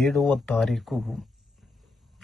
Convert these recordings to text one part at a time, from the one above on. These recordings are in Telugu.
ఏడవ తారీఖు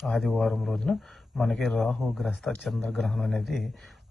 ఆదివారం రోజున మనకి రాహు గ్రస్త చంద్రగ్రహణం అనేది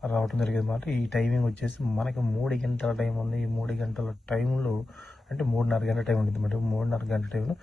రావటం జరిగింది అన్నమాట. ఈ టైమింగ్ వచ్చేసి మనకి మూడు గంటల టైం ఉంది. ఈ మూడు గంటల టైంలో అంటే మూడున్నర గంటల టైం ఉంటుంది అన్నమాట. మూడున్నర గంటల టైంలో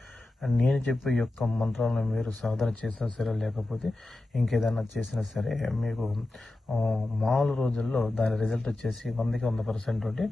నేను చెప్పే యొక్క మంత్రాలను మీరు సాధన చేసినా సరే లేకపోతే ఇంకేదైనా చేసినా సరే మీకు మామూలు రోజుల్లో దాని రిజల్ట్ వచ్చేసి వందకి వంద పర్సెంట్ ఉంటే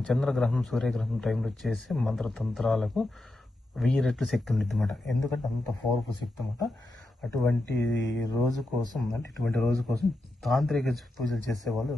చంద్రగ్రహం చంద్రగ్రహణం సూర్యగ్రహణం టైంలో వచ్చేసి మంత్రతంత్రాలకు వెయ్యి రెట్లు శక్తి ఉండిద్ది అనమాట ఎందుకంటే అంత పవర్ఫుల్ శక్తి అనమాట అటువంటి రోజు కోసం అంటే ఇటువంటి రోజు కోసం తాంత్రిక పూజలు చేసే వాళ్ళు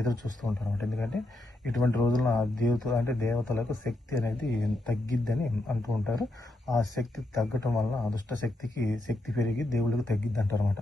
ఎదురు చూస్తూ ఉంటారు అనమాట ఎందుకంటే ఇటువంటి రోజుల్లో ఆ దేవత అంటే దేవతలకు శక్తి అనేది తగ్గిద్దని అంటూ ఉంటారు. ఆ శక్తి తగ్గటం వల్ల అదృష్ట శక్తికి శక్తి పెరిగి దేవుళ్ళకి తగ్గిద్ది అంటారు అనమాట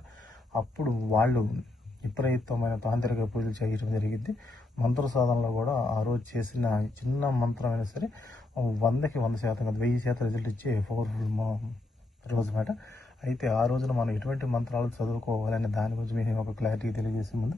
అప్పుడు వాళ్ళు విపరీతమైన తాంత్రిక పూజలు చేయడం జరిగింది మంత్ర సాధనలో కూడా ఆ రోజు చేసిన చిన్న మంత్రం అయినా సరే వందకి వంద శాతం కాదు వెయ్యి శాతం రిజల్ట్ ఇచ్చే పవర్ఫుల్ రోజు మాట. అయితే ఆ రోజున మనం ఎటువంటి మంత్రాలు చదువుకోవాలనే దాని గురించి మేము ఒక క్లారిటీ తెలియజేసే ముందు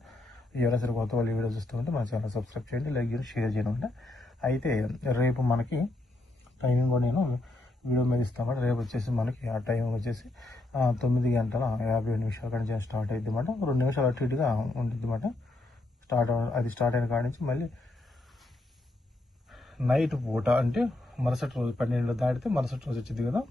ఎవరైనా సరే కొత్త వాళ్ళు వీడియో చూస్తూ ఉంటే మన ఛానల్ సబ్స్క్రైబ్ చేయండి లైక్ చేయండి షేర్ చేయండి అయితే రేపు మనకి టైమింగ్ కూడా నేను వీడియో మీద ఇస్తామాట రేపు వచ్చేసి మనకి ఆ టైమింగ్ వచ్చేసి తొమ్మిది గంటల యాభై నిమిషాల కాడి నుంచి స్టార్ట్ అవుతుంది అన్నమాట రెండు నిమిషాలు అటు ఇటుగా ఉంటుంది అన్నమాట స్టార్ట్ అది స్టార్ట్ అయిన కాడి నుంచి మళ్ళీ నైట్ పూట అంటే మరుసటి రోజు పన్నెండు దాటితే మరుసటి రోజు వచ్చింది కదా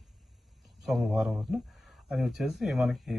సోమవారం రోజున. అది వచ్చేసి మనకి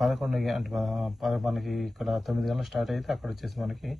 పదకొండు అంటే పద- మనకి ఇక్కడ తొమ్మిది గంటల స్టార్ట్ అయితే అక్కడ వచ్చేసి మనకి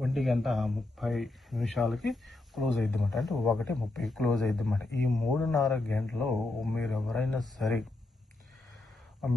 ఒంటి గంట ముప్పై నిమిషాలకి క్లోజ్ అయిద్దమాట అంటే ఒకటి ముప్పై క్లోజ్ అయిద్దమాట ఈ మూడున్నర గంటలో మీరు ఎవరైనా సరే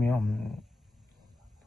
మేము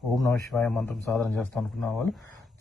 ఓం నమ శివాయ మంత్రం సాధన చేస్తాం అనుకున్న వాళ్ళు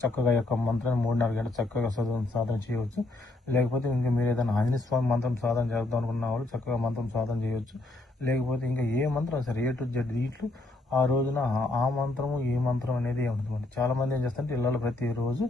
చక్కగా యొక్క మంత్రాన్ని మూడున్నర గంటలు చక్కగా సాధన చేయవచ్చు. లేకపోతే ఇంకా మీరు ఏదైనా ఆంజనేయ స్వామి మంత్రం సాధన చేద్దాం అనుకున్న వాళ్ళు చక్కగా మంత్రం సాధన చేయవచ్చు. లేకపోతే ఇంకా ఏ మంత్రం సరే ఏ టు జెడ్ దీంట్లో ఆ రోజున ఆ మంత్రము ఈ మంత్రం అనేది ఉంటుంది చాలా మంది ఏం చేస్తారంటే ఇళ్ళలో ప్రతిరోజు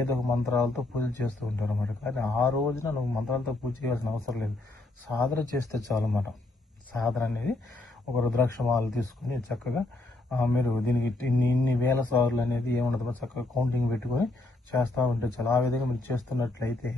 ఏదో ఒక మంత్రాలతో పూజలు చేస్తూ ఉంటారు అన్నమాట కానీ ఆ రోజున నువ్వు మంత్రాలతో పూజ చేయాల్సిన అవసరం లేదు. సాధన చేస్తే చాలు అన్నమాట. సాధన అనేది ఒక రుద్రాక్షమాలు తీసుకుని చక్కగా మీరు దీనికి ఇన్ని ఇన్ని వేల సార్లు అనేది ఏముండదు. చక్కగా కౌంటింగ్ పెట్టుకొని చేస్తూ ఉంటే చాలా ఆ విధంగా మీరు చేస్తున్నట్లయితే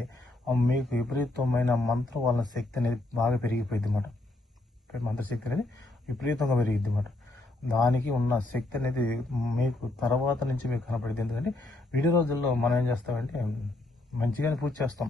మీకు విపరీతమైన మంత్రం వలన శక్తి అనేది బాగా పెరిగిపోయింది అన్నమాట మంత్రశక్తి అనేది విపరీతంగా పెరిగిద్ది అన్నమాట దానికి ఉన్న శక్తి అనేది మీకు తర్వాత నుంచి మీకు కనపడింది. ఎందుకంటే వీడి రోజుల్లో మనం ఏం చేస్తామంటే మంచిగానే పూజ చేస్తాం.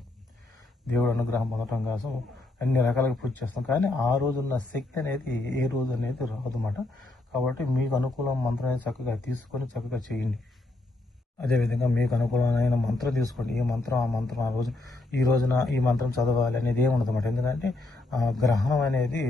దేవుడు అనుగ్రహం పొందడం కోసం అన్ని రకాలుగా పూజ చేస్తాం. కానీ ఆ రోజున్న శక్తి అనేది ఏ రోజు అనేది రాదు అన్నమాట కాబట్టి మీకు అనుకూలం మంత్రం చక్కగా తీసుకొని చక్కగా చేయండి. అదేవిధంగా మీకు అనుకూలమైన మంత్రం తీసుకోండి. ఈ మంత్రం ఆ మంత్రం ఆ రోజు ఈ రోజున ఈ మంత్రం చదవాలి అనేది ఏముండదన్నమాట. ఎందుకంటే ఆ గ్రహణం అనేది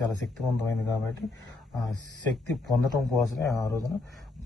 చాలా శక్తివంతమైనది కాబట్టి శక్తి పొందటం కోసమే ఆ రోజున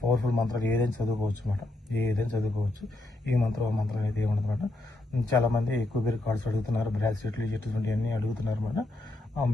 పవర్ఫుల్ మంత్రాలు ఏదైనా చదువుకోవచ్చు అనమాట ఏదైనా చదువుకోవచ్చు. ఈ మంత్రం ఆ మంత్రం అనేది ఏముండదన్నమాట. చాలామంది చాలా మంది ఎక్కువ పేరు కార్డ్స్ అడుగుతున్నారు బ్రాస్లెట్లు ఇటువంటివన్నీ అడుగుతున్నారు అనమాట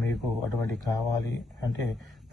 మీకు అటువంటి కావాలి అంటే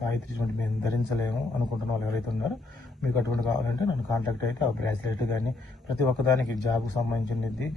గాయత్రి ఇటువంటి మేము ధరించలేము అనుకుంటున్న వాళ్ళు ఎవరైతే ఉన్నారో మీకు అటువంటి కావాలంటే నన్ను కాంటాక్ట్ అయితే ఆ బ్రాస్లెట్ కానీ ప్రతి ఒక్కదానికి జాబ్కి ఉండిద్ది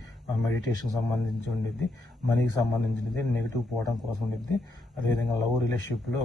మెడిటేషన్ సంబంధించి ఉండిద్ది మనీకి సంబంధించినది నెగిటివ్ పోవడం కోసం ఉండిద్ది. అదేవిధంగా లవ్ రిలేషన్షిప్లో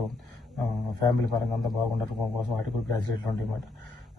ఫ్యామిలీ పరంగా అంతా బాగుండటం కోసం వాటికి కూడా బ్రాస్లెట్లు ఉంటాయి అన్నమాట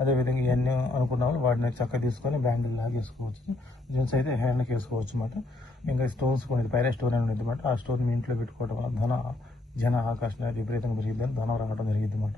అదేవిధంగా ఇవన్నీ అనుకున్న వాళ్ళు వాటిని చక్క తీసుకొని బ్యాంగిల్ లాగేసుకోవచ్చు జీన్స్ అయితే హ్యాండ్కి వేసుకోవచ్చు అన్నమాట. ఇంకా స్టోన్స్ కొన్ని పైరే స్టోన్ అని ఉంది అన్నమాట. ఆ స్టోన్ మీ ఇంట్లో పెట్టుకోవడం వల్ల ధన జన ఆకర్షణ విపరీతంగా పెరిగిద్దని ధనం రావడం జరిగింది అన్నమాట.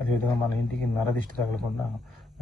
అదేవిధంగా మన ఇంటికి నరదిష్టి తగలకుండా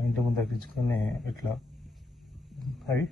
ఇంటి ముందు తగ్గించుకునే ఇట్లా అవి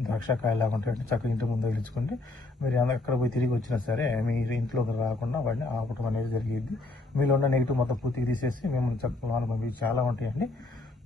ద్రాక్షకాయలాగా ఉంటాయంటే చక్కగా ఇంటి ముందు తగిలించుకుంటే మీరు ఎక్కడ పోయి తిరిగి వచ్చినా సరే మీ ఇంట్లోకి రాకుండా వాడిని ఆపటం అనేది జరిగింది మీలో ఉన్న నెగిటివ్ మొత్తం పూర్తిగా తీసేసి మిమ్మల్ని చక్కగా పంపి చాలా ఉంటాయండి.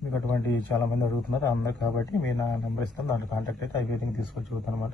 మీకు అటువంటి చాలా మంది అడుగుతున్నారు అందరు కాబట్టి మీరు నా నెంబర్ ఇస్తాను దాంట్లో కాంటాక్ట్ అయితే అవి విధంగా తీసుకొచ్చి అనమాట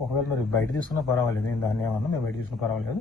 ఒకవేళ మీరు బయట తీసుకున్నా పర్వాలేదు నేను దాన్ని ఏమన్నా మీరు బయట తీసుకున్నా పర్వాలేదు.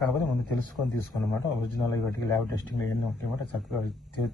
కాకపోతే ముందు తెలుసుకొని తీసుకుని అనమాట ఒరిజినల్ వాటికి ల్యాబ్ టెస్టింగ్ ఇవన్నీ ఉంటాయన్నమాట చక్కగా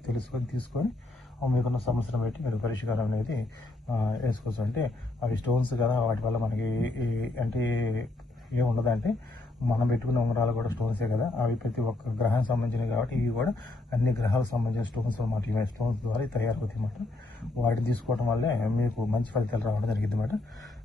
తెలుసుకొని తీసుకొని మీకున్న సమస్యను బట్టి మీరు పరిష్కారం అనేది వేసుకోవచ్చు. అంటే అవి స్టోన్స్ కదా వాటి వల్ల మనకి అంటే ఏముండదంటే ఉండదంటే మనం పెట్టుకున్న ఉంగరాలు కూడా స్టోన్సే కదా. అవి ప్రతి ఒక్క గ్రహానికి సంబంధించినవి కాబట్టి ఇవి కూడా అన్ని గ్రహాలకు సంబంధించిన స్టోన్స్ అనమాట ఇవి స్టోన్స్ ద్వారా తయారవుతాయి అన్నమాట. వాటిని తీసుకోవడం వల్లే మీకు మంచి ఫలితాలు రావడం జరిగింది అన్నమాట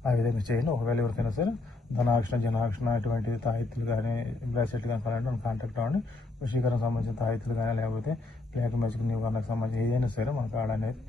ఆ విధంగా చేయండి ఒకవేళ ఎవరికైనా సరే ధనాక్షణ జనాక్షణ ఇటువంటి తాయిత్తులు కానీ బ్రాసెట్లు కానీ కావాలంటే మనం కాంటాక్ట్ అవ్వండి. వశీకరణ సంబంధించిన తాయిత్తులు కానీ లేకపోతే బ్లాక్ మ్యాజిక్ నివారణకు సంబంధించి ఏదైనా సరే మనకు ఆడ అనేది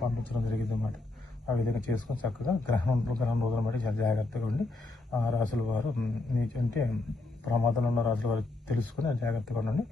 పంపించడం జరిగింది అన్నమాట. ఆ విధంగా చేసుకొని చక్కగా గ్రహణం గ్రహణం రోజులు బట్టి చాలా జాగ్రత్తగా ఉండి ఆ రాసుల వారు అంటే ప్రమాదంలో ఉన్న రాసుల వారు తెలుసుకొని జాగ్రత్తగా ఉండండి.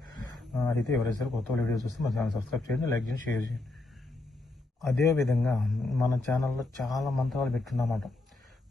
అయితే ఎవరైతే సరే కొత్త వీడియో చూస్తే మన ఛానల్ సబ్స్క్రైబ్ చేయండి లైక్ చేయండి షేర్ చేయండి. అదే విధంగా మన ఛానల్లో చాలా మంత్రాలు పెట్టున్నమాట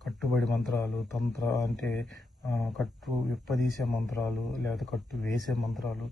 కట్టుబడి మంత్రాలు తంత్ర అంటే కట్టు విప్పదీసే మంత్రాలు లేకపోతే కట్టు వేసే మంత్రాలు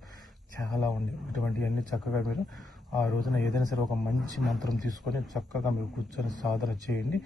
చాలా ఉంది ఇటువంటివన్నీ చక్కగా మీరు ఆ రోజున ఏదైనా సరే ఒక మంచి మంత్రం తీసుకొని చక్కగా మీరు కూర్చొని సాధన చేయండి.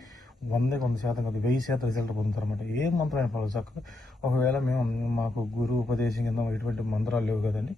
వందకి వంద శాతం కాదు వెయ్యి శాతం రిజల్ట్ పొందుతారనమాట ఏ మంత్రం అయినా పర్వాలేదు చక్కగా. ఒకవేళ మేము మాకు గురువు ఉపదేశం కింద ఇటువంటి మంత్రాలు లేవు కదండి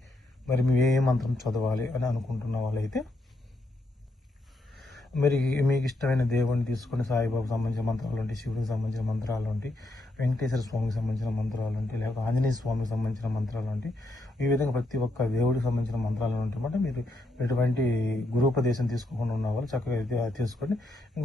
మరి మేము ఏ మంత్రం చదవాలి అని అనుకుంటున్న వాళ్ళైతే మీరు మీకు ఇష్టమైన దేవుడిని తీసుకొని సాయిబాబుకి సంబంధించిన మంత్రాలు ఉంటాయి శివుడికి సంబంధించిన మంత్రాలు ఉంటాయి వెంకటేశ్వర స్వామికి సంబంధించిన మంత్రాలు ఉంటాయి లేకపోతే ఆంజనేయ స్వామికి సంబంధించిన మంత్రాలు ఉంటాయి. ఈ విధంగా ప్రతి ఒక్క దేవుడికి సంబంధించిన మంత్రాలు ఉంటాయన్నమాట మీరు ఎటువంటి గురుపదేశం తీసుకోకుండా ఉన్న వాళ్ళు చక్కగా ఇది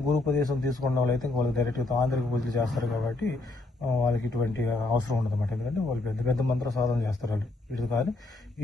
గురుపదేశం తీసుకున్న వాళ్ళు అయితే వాళ్ళు డైరెక్ట్గా తాంత్రిక పూజలు చేస్తారు కాబట్టి వాళ్ళకి ఇటువంటి అవసరం ఉండదన్నమాట ఎందుకంటే వాళ్ళు పెద్ద పెద్ద మంత్ర సాధన చేస్తారు వాళ్ళు. వీటి కానీ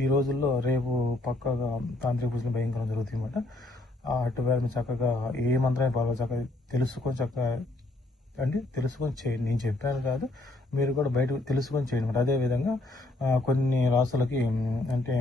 ఈ రోజుల్లో రేపు పక్కగా తాంత్రిక పూజలు భయంకరం జరుగుతాయి అన్నమాట. ఆ అటువేళ చక్కగా ఏ మంత్రమే బాగా చక్కగా తెలుసుకొని చక్కగా అండి తెలుసుకొని చేయండి. నేను చెప్పాను కాదు మీరు కూడా బయట తెలుసుకొని చేయండి. అదే అదేవిధంగా కొన్ని రాసులకి అంటే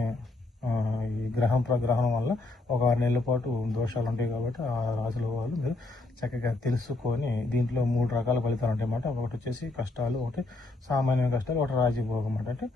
ఈ గ్రహం ప్రగ్రహణం వల్ల ఒక ఆరు నెలల పాటు దోషాలు ఉంటాయి కాబట్టి ఆ రాసుల వాళ్ళు మీరు చక్కగా తెలుసుకొని దీంట్లో మూడు రకాల ఫలితాలు ఉంటాయి అన్నమాట. ఒకటి వచ్చేసి కష్టాలు ఒకటి సామాన్య కష్టాలు ఒకటి రాజీభోగం అంటే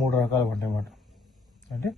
మూడు రకాలు ఉంటాయి అన్నమాట. అంటే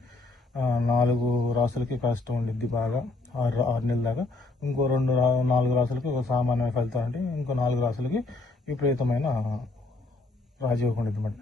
నాలుగు రాసులకి కష్టం ఉండిద్ది బాగా. ఆరు ఆరు నెలల దాకా. ఇంకో రెండు నాలుగు రాసులకి ఒక సామాన్యమైన ఫలితం అంటే ఇంకో నాలుగు రాసులకి విపరీతమైన రాజయోగం ఉండేది అనమాట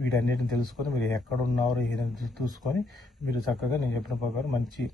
వీటన్నిటిని తెలుసుకొని మీరు ఎక్కడ ఉన్నారో ఏదైనా చూసుకొని మీరు చక్కగా నేను చెప్పిన ప్రకారం మంచి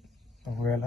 ఒకవేళ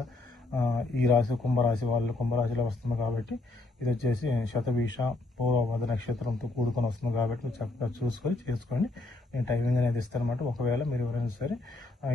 ఈ రాశి కుంభరాశి వాళ్ళు కుంభరాశిలో వస్తుంది కాబట్టి ఇది వచ్చేసి శతభీష పూర్వవధ నక్షత్రంతో కూడుకొని వస్తుంది కాబట్టి మీరు చక్కగా చూసుకొని చేసుకోండి. నేను టైమింగ్ అనేది ఇస్తాను అనమాట ఒకవేళ మీరు ఎవరైనా సరే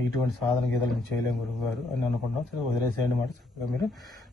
ఇటువంటి సాధన గీతలు మేము చేయలేము గురువు గారు అని అనుకుంటున్నాం సరే వదిలేసేయండి మాట చక్కగా మీరు.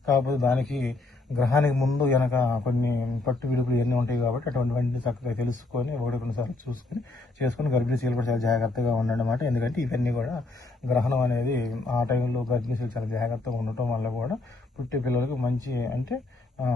కాకపోతే దానికి గ్రహానికి ముందు వెనక కొన్ని పట్టు విడుపులు ఇవన్నీ ఉంటాయి కాబట్టి అటువంటివన్నీ చక్కగా తెలుసుకొని ఒకటి రెండు సార్లు చూసుకొని చేసుకొని గర్భిణీ స్త్రీలు కూడా చాలా జాగ్రత్తగా ఉండండి అన్నమాట. ఎందుకంటే ఇవన్నీ కూడా గ్రహణం అనేది ఆ టైంలో గర్భిణీ స్త్రీలు చాలా జాగ్రత్తగా ఉండటం వల్ల కూడా పుట్టే పిల్లలకు మంచి అంటే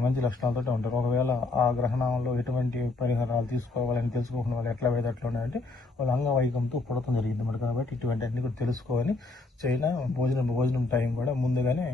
మంచి లక్షణాలతో ఉంటారు. ఒకవేళ ఆ గ్రహణంలో ఎటువంటి పరిహారాలు తీసుకోవాలని తెలుసుకోకుండా వాళ్ళు ఎట్లా అయితే అట్లా ఉన్నాయంటే వాళ్ళు అంగవైకంతో పుడతం జరిగింది అన్నమాట కాబట్టి ఇటువంటి అన్ని కూడా తెలుసుకొని చైనా భోజనం భోజనం టైం కూడా ముందుగానే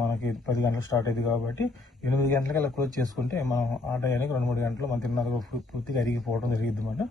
మనకి పది గంటలకు స్టార్ట్ అయింది కాబట్టి ఎనిమిది గంటలకి అలా క్లోజ్ చేసుకుంటే మనం ఆ టైంకి రెండు మూడు గంటలు మన తిన్నది పూర్తిగా అరిగిపోవడం జరిగింది అన్నమాట.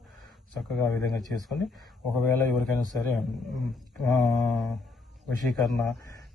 చక్కగా ఆ విధంగా చేసుకొని ఒకవేళ ఎవరికైనా సరే వశీకరణ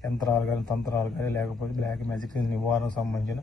యంత్రాలు కానీ తంత్రాలు కానీ లేకపోతే బ్లాక్ మ్యాజిక్ నివారణ సంబంధించిన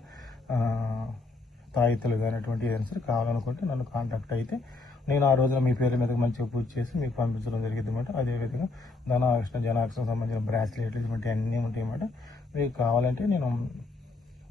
తాయితలు కానీ అటువంటి ఏదైనా సరే కావాలనుకుంటే నన్ను కాంటాక్ట్ అయితే నేను ఆ రోజున మీ పేరు మీద మంచిగా పూజ చేసి మీకు పంపించడం జరిగింది అనమాట అదేవిధంగా ధనాకృష్ణ జనాకృష్ణ సంబంధించిన బ్రాస్లెట్లు ఇటువంటి అన్నీ ఉంటాయి అన్నమాట. మీకు కావాలంటే నేను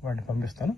వాటిని పంపిస్తాను.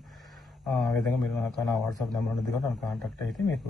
ఆ విధంగా మీరు నాకు నా వాట్సాప్ నెంబర్ ఉన్నది కూడా నాకు కాంటాక్ట్ అయితే మీకు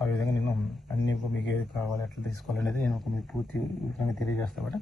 ఆ విధంగా నేను అన్ని మీకు ఏది కావాలి ఎట్లా తీసుకోవాలనేది నేను ఒక మీకు పూర్తి విధంగా తెలియజేస్తాను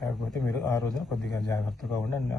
కాకపోతే మీరు ఆ రోజున కొద్దిగా జాగ్రత్తగా ఉండి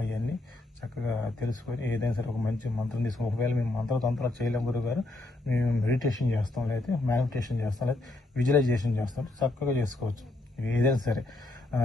అవన్నీ చక్కగా తెలుసుకొని ఏదైనా సరే ఒక మంచి మంత్రం తీసుకుని ఒకవేళ మేము మంత్ర తంత్రాలు చేయలేము గురువు గారు మేము మెడిటేషన్ చేస్తాం లేదా మేనిఫిటేషన్ చేస్తాం లేదా విజువలైజేషన్ చేస్తాం చక్కగా చేసుకోవచ్చు. ఏదైనా సరే.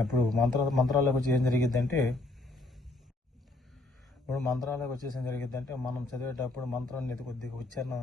ఇప్పుడు మంత్ర మంత్రాల వచ్చి ఏం జరిగిద్దంటే ఇప్పుడు మంత్రాలకు వచ్చేసి ఏం జరిగిద్దంటే మనం చదివేటప్పుడు మంత్రాన్ని కొద్దిగా ఉచ్చారణ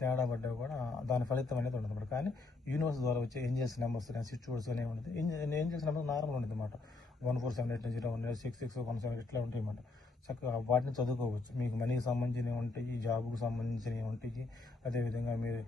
తేడా పడ్డా కూడా దాని ఫలితం అనేది ఉండదు కానీ యూనివర్స్ ద్వారా వచ్చే ఏంజల్స్ నెంబర్స్ కానీ స్విచ్ కానీ అనేవి ఉంటుంది ఏంజల్స్ నెంబర్స్ నార్మల్ ఉంటుంది అనమాట one four seven eight zero one six six one seven ఇట్లా ఉంటాయి అన్నమాట. చక్కగా వాటిని చదువుకోవచ్చు. మీకు మనీకి సంబంధించినవి ఉంటాయి జాబ్కు సంబంధించినవి ఉంటాయి. అదేవిధంగా మీరు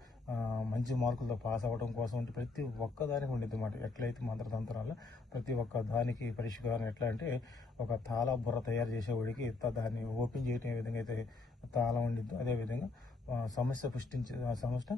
మంచి మార్కులతో పాస్ అవ్వడం కోసం ప్రతి ఒక్క దానికి ఉండేది మాట. ఎట్లయితే మంత్రతంత్రాల్లో ప్రతి ఒక్క దానికి పరిష్కారం ఎట్లా అంటే ఒక తాళ బుర్ర తయారు చేసేవాడికి త- దాన్ని ఓపెన్ చేయటం ఏ విధంగా అయితే తాళం ఉండిద్దో అదేవిధంగా సమస్య పుష్టించే సమస్య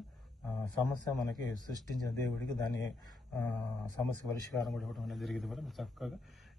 సమస్య మనకి సృష్టించిన దేవుడికి దాని సమస్య పరిష్కారం కూడా ఇవ్వడం అనేది జరిగింది కూడా చక్కగా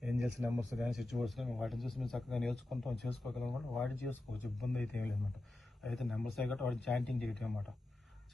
ఏంజల్స్ నెంబర్స్ కానీ సిచ్యువేట్స్ కానీ వాటిని చూసి మేము చక్కగా నేర్చుకుంటాం చేసుకోగలం కూడా వాటిని చేసుకోవచ్చు ఇబ్బంది అయితే ఏం లేదన్నమాట. అయితే నెంబర్స్ కాబట్టి వాటి చాంటింగ్ చేయటం అనమాట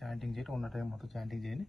చాంటింగ్ చేయటం ఉన్న టైం మొత్తం చాంటింగ్ చేయండి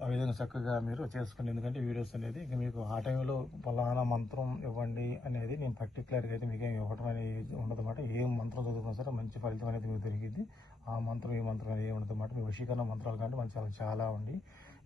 ఆ విధంగా చక్కగా మీరు చేసుకోండి. ఎందుకంటే వీడియోస్ అనేది ఇక మీకు ఆ టైంలో ఫలానా మంత్రం ఇవ్వండి అనేది నేను పర్టికులర్గా అయితే మీకు ఏం ఇవ్వడం అనేది ఉండదన్నమాట ఏ మంత్రం చదువుకున్నా సరే మంచి ఫలితం అనేది మీకు దొరికింది ఆ మంత్రం ఏ మంత్రం అనేది ఉండదు మీ వశీకరణ మంత్రాలు కంటే మంచి చాలా చాలా ఉండి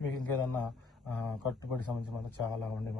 మీకు ఇంకేదన్నా కట్టుబడి సంబంధించిన మంత్రం చాలా ఉండి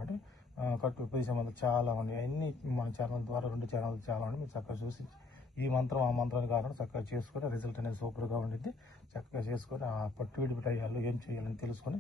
కట్టు విపరీత సంబంధం చాలా ఉన్నాయి అన్ని మన ఛానల్ ద్వారా రెండు ఛానల్ చాలా ఉన్నాయి. మీరు చక్కగా చూసి ఈ మంత్రం ఆ మంత్రాన్ని కాకుండా చక్కగా చేసుకొని రిజల్ట్ అనేది సూపర్గా ఉండిద్ది. చక్కగా చేసుకొని ఆ పట్టు విడిపి అయ్యాలో ఏం చేయాలని తెలుసుకొని